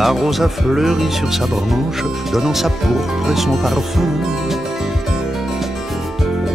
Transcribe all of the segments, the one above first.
La rose a fleuri sur sa branche, donnant sa pourpre et son parfum.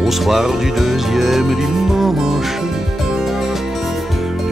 Au soir du deuxième dimanche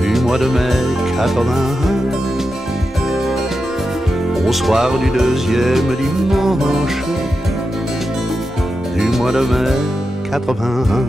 du mois de mai 81. Au soir du deuxième dimanche du mois de mai 81.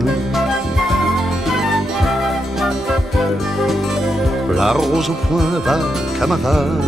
La rose au point va, camarade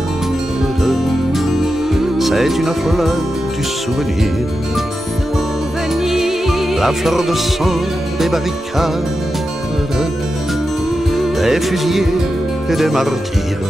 c'est une fleur du souvenir. La fleur de sang des barricades, des fusillés et des martyrs.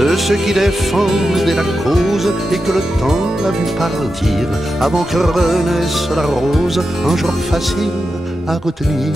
De ceux qui défendent la cause et que le temps a vu partir avant que renaisse la rose, un jour facile à retenir.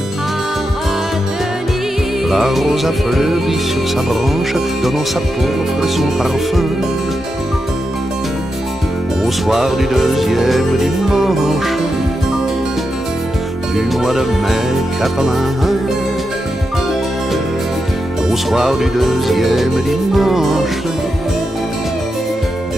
La rose a fleuri sur sa branche, donnant sa pourpre son parfum. Au soir du deuxième dimanche du mois de mai 81. Au soir du deuxième dimanche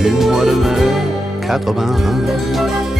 du mois de mai 81.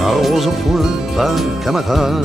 La rose au point, va camarade,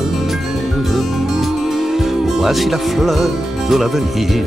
voici la fleur de l'avenir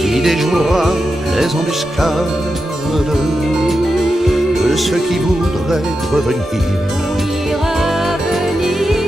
qui déjouera les embuscades de ceux qui voudraient revenir.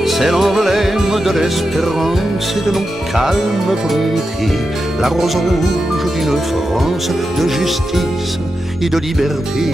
C'est l'emblème de l'espérance et de nos calmes volontés, la rose rouge d'une France de justice et de liberté.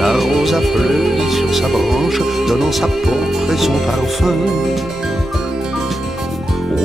La rose a fleuri sur sa branche, donnant sa pourpre et son parfum.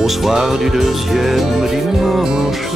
Au soir du deuxième dimanche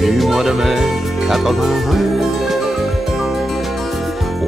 du mois de mai 81.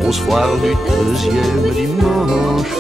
Au soir du deuxième dimanche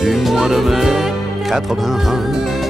du mois de mai 81.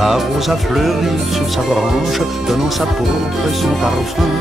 La rose a fleuri sur sa branche, donnant sa pourpre et son parfum.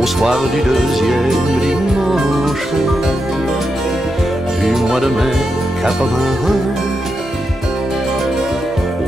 Au soir du deuxième dimanche du mois de mai 81.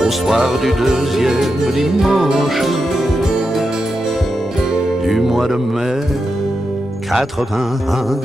Au soir du deuxième dimanche du mois de mai 81.